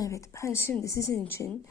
Evet, ben şimdi sizin için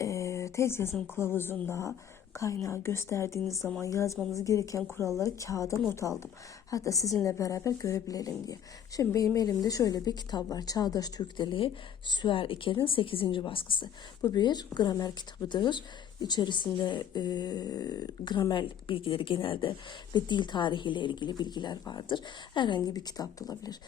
eee tez yazım kılavuzunda kaynağı gösterdiğiniz zaman yazmanız gereken kuralları kağıda not aldım. Hatta sizinle beraber görebilelim diye. Şimdi benim elimde şöyle bir kitap var. Çağdaş Türk Dili Süer İker'in 8. baskısı. Bu bir gramer kitabıdır. İçerisinde eee gramer bilgileri genelde ve dil tarihiyle ilgili bilgiler vardır. Herhangi bir kitap da olabilir.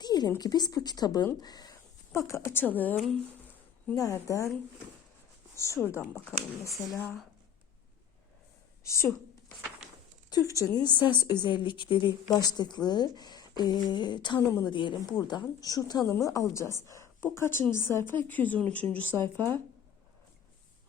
Diyelim ki biz bu kitabın Bak açalım. Nereden? Şuradan bakalım mesela. Şu. Türkçenin ses özellikleri başlıklı e, tanımını diyelim buradan. Şu tanımı alacağız. Bu kaçıncı sayfa? 213. sayfa.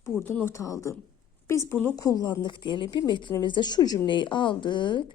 Burada not aldım. Biz bunu kullandık diyelim. Bir metnimizde şu cümleyi aldık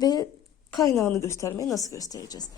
ve kaynağını göstermeyi nasıl göstereceğiz?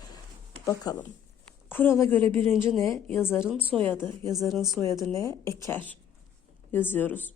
Bakalım. Kurala göre birinci ne? Yazarın soyadı. Yazarın soyadı ne? Eker. Yazıyoruz.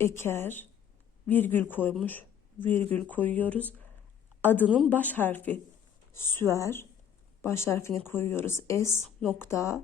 Eker. Virgül koymuş. Virgül koyuyoruz. Adının baş harfi. Süer. Baş harfini koyuyoruz. S nokta.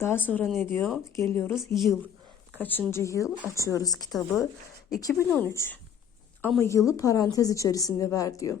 Daha sonra ne diyor? Geliyoruz yıl. Kaçıncı yıl? Açıyoruz kitabı. 2013. Ama yılı parantez içerisinde ver diyor.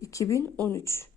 2013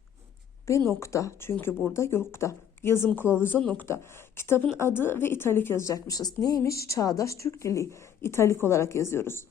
ve nokta. Çünkü burada yokta. Yazım kılavuzu nokta. Kitabın adı ve italik yazacakmışız. Neymiş? Çağdaş Türk Dili. İtalik olarak yazıyoruz.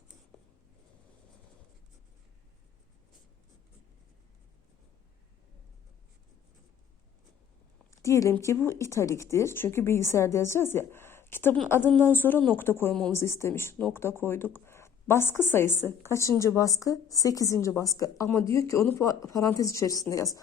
Diyelim ki bu italiktir. Çünkü bilgisayarda yazacağız ya. Kitabın adından sonra nokta koymamızı istemiş. Nokta koyduk. Baskı sayısı. Kaçıncı baskı? Sekizinci baskı. Ama diyor ki onu pa- parantez içerisinde yaz.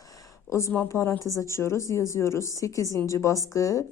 O zaman parantez açıyoruz. Yazıyoruz. Sekizinci baskı.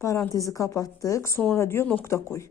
Parantezi kapattık. Sonra diyor nokta koy.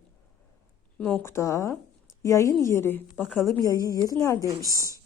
Nokta. Yayın yeri. Bakalım yayın yeri neredeymiş?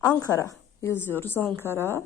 Ankara. Yazıyoruz Ankara.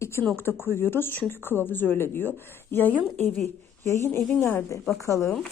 İki nokta koyuyoruz çünkü kılavuz öyle diyor. Yayın evi. Yayın evi nerede? Bakalım.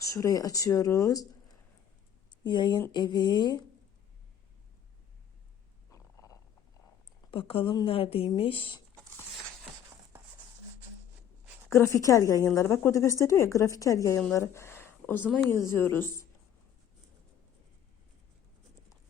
Şurayı açıyoruz. Yayın evi. Bakalım neredeymiş? Grafiker yayınları. Bak orada gösteriyor ya grafiker yayınları. O zaman yazıyoruz.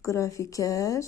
Grafiker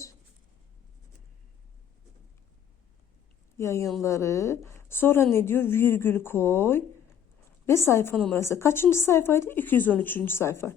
yayınları. Sonra ne diyor? Virgül koy. Ve sayfa numarası. Kaçıncı sayfaydı? 213. sayfa.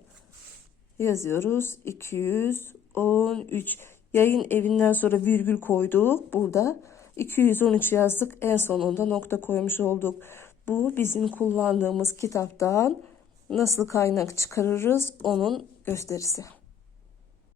Yazıyoruz. 213. Yayın evinden sonra virgül koyduk. Burada 213 yazdık. En sonunda nokta koymuş olduk. Bu bizim kullandığımız kitaptan nasıl kaynak çıkarırız onun gösterisi.